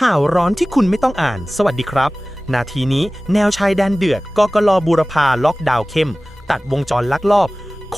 ข่าวร้อนที่คุณไม่ต้องอ่าน สวัสดีครับ นาทีนี้แนวชายแดนเดือดกกลบูรพาล็อกดาวน์เข้ม ตัดวงจรลักลอบ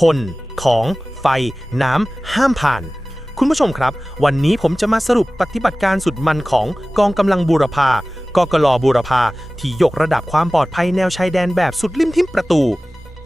คน ของ ไฟ น้ำ ห้ามผ่าน คุณผู้ชมครับ วันนี้ผมจะมาสรุปปฏิบัติการสุดมันของกองกำลังบูรพากกลบูรพาที่ยกระดับความปลอดภัยแนวชายแดนแบบสุดริมทิมประตู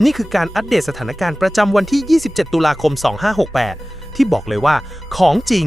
นี่คือการอัปเดตสถานการณ์ประจำวันที่ 27 ตุลาคม 2568 ที่บอกเลยว่า ของจริง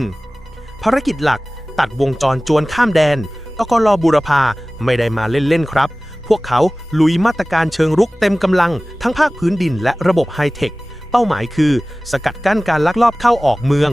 ภารกิจหลัก ตัดวงจรจวนข้ามแดนกกลบูรพาไม่ได้มาเล่น ๆ ครับ พวกเขาลุยมาตรการเชิงรุกเต็มกำลัง ทั้งภาคพื้นดินและระบบไฮเทค เป้าหมายคือ สกัดกั้นการลักลอบเข้าออกเมือง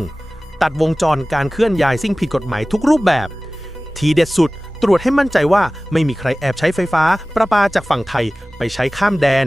ตัดวงจรการเคลื่อนย้ายสิ่งผิดกฎหมายทุกรูปแบบ ทีเด็ดสุดตรวจให้มั่นใจว่าไม่มีใครแอบใช้ไฟฟ้า ประปาจากฝั่งไทยไปใช้ข้ามแดน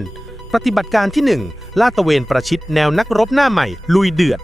ปฏิบัติการที่ 1 ลาดตะเวนประชิดแนวนักรบหน้าใหม่ ลุยเดือด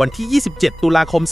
วันที่ 27 ตุลาคม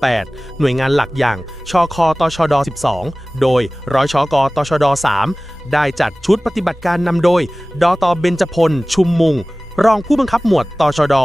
2568 หน่วยงานหลักอย่าง ชคตชด 12 โดยร้อยชกตชด 3 ได้จัดชุดปฏิบัติการนำโดย ดตเบญจพล ชุมมุง รองผู้บังคับหมวดตชด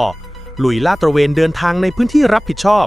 ลุยลาดตระเวนเดินทางในพื้นที่รับผิดชอบ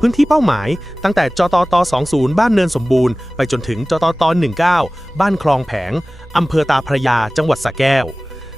พื้นที่เป้าหมาย ตั้งแต่จตต20 บ้านเนินสมบูรณ์ ไปจนถึงจตต19 บ้านคลองแผงอำเภอตาพระยา จังหวัดสระแก้ว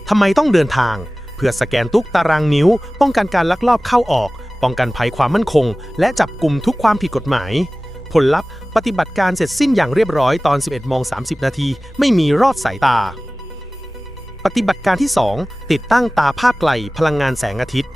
ทำไมต้องเดินทาง เพื่อสแกนทุกตารางนิ้ว ป้องกันการลักลอบเข้าออก ป้องกันภัยความมั่นคง และจับกลุ่มทุกความผิดกฎหมาย ผลลัพธ์ปฏิบัติการเสร็จสิ้นอย่างเรียบร้อยตอน 11โมง30 นาที ไม่มีรอดสายตา ปฏิบัติการที่ 2 ติดตั้งตาภาพไกลพลังงานแสงอาทิตย์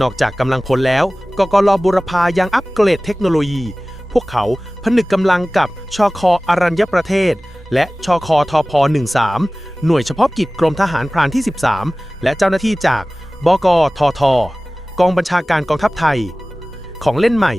นอกจากกำลังพลแล้วกกลบุรพายังอัปเกรดเทคโนโลยี พวกเขาผนึกกำลังกับชคอรัญญประเทศ และชคอทพ13 หน่วยเฉพาะกิจกรมทหารพรานที่ 13 และเจ้าหน้าที่จากบกทท กองบัญชาการกองทัพไทย ของเล่นใหม่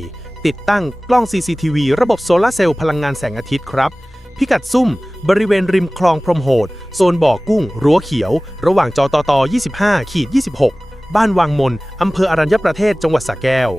ติดตั้งกล้อง CCTV ระบบโซลาเซลล์พลังงานแสงอาทิตย์ครับ พิกัดซุ่ม บริเวณริมคลองพรมโหด โซนบ่อกุ้ง รั้วเขียว ระหว่างจตต 25ขีด26 บ้านวังมนอำเภออรัญญประเทศจังหวัดสระแก้ว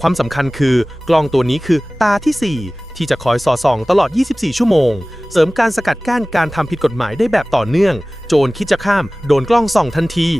ความสำคัญคือกล้องตัวนี้คือตาที่ 4 ที่จะคอยสอดส่องตลอด 24 ชั่วโมง เสริมการสกัดกั้นการทำผิดกฎหมายได้แบบต่อเนื่อง โจรคิดจะข้ามโดนกล้องส่องทันที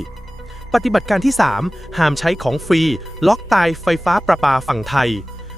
ปฏิบัติการที่ 3 ห้ามใช้ของฟรี ล็อกตายไฟฟ้าประปาฝั่งไทย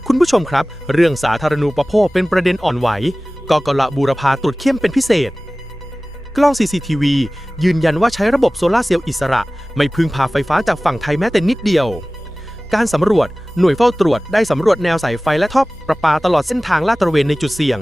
คุณผู้ชมครับ เรื่องสาธารณูปโภคเป็นประเด็นอ่อนไหวกกลบูรพาตรวจเข้มเป็นพิเศษ กล้อง CCTV ยืนยันว่าใช้ระบบโซลาเซลล์อิสระ ไม่พึ่งพาไฟฟ้าจากฝั่งไทยแม้แต่นิดเดียว การสำรวจหน่วยเฝ้าตรวจได้สำรวจแนวสายไฟและท่อประปาตลอดเส้นทางลาดตระเวนในจุดเสี่ยง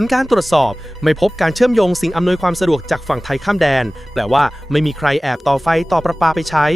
ลการตรวจสอบไม่พบการเชื่อมโยงสิ่งอำนวยความสะดวกจากฝั่งไทยข้ามแดน แปลว่าไม่มีใครแอบต่อไฟต่อประปาไปใช้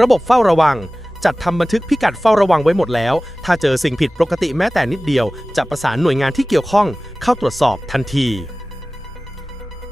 ระบบเฝ้าระวัง จัดทำบันทึกพิกัดเฝ้าระวังไว้หมดแล้ว ถ้าเจอสิ่งผิดปกติแม้แต่นิดเดียว จะประสานหน่วยงานที่เกี่ยวข้อง เข้าตรวจสอบทันที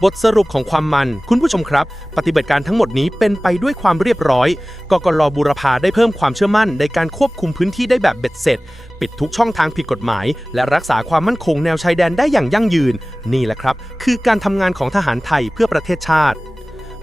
บทสรุปของความมัน คุณผู้ชมครับ ปฏิบัติการทั้งหมดนี้เป็นไปด้วยความเรียบร้อยกกลบูรพาได้เพิ่มความเชื่อมั่น ในการควบคุมพื้นที่ได้แบบเบ็ดเสร็จ ปิดทุกช่องทางผิดกฎหมาย และรักษาความมั่นคงแนวชายแดนได้อย่างยั่งยืน นี่แหละครับ คือการทำงานของทหารไทยเพื่อประเทศชาติ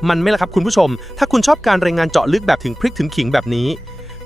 มันไหม่ละครับคุณผู้ชม ถ้าคุณชอบการรายงานเจาะลึกแบบถึงพริกถึงขิงแบบนี้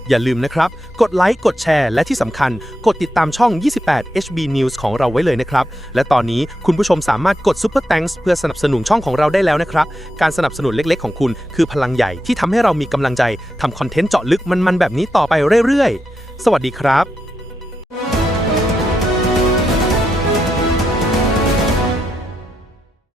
อย่าลืมนะครับ กดไลค์ กดแชร์ และที่สำคัญ กดติดตามช่อง 28 HB News ของเราไว้เลยนะครับ และตอนนี้คุณผู้ชมสามารถกด Super Thanks เพื่อสนับสนุนช่องของเราได้แล้วนะครับ การสนับสนุนเล็กๆ ของคุณ คือพลังใหญ่ที่ทำให้เรามีกำลังใจทำคอนเทนต์เจาะลึกมันๆแบบนี้ต่อไปเรื่อยๆ สวัสดีครับ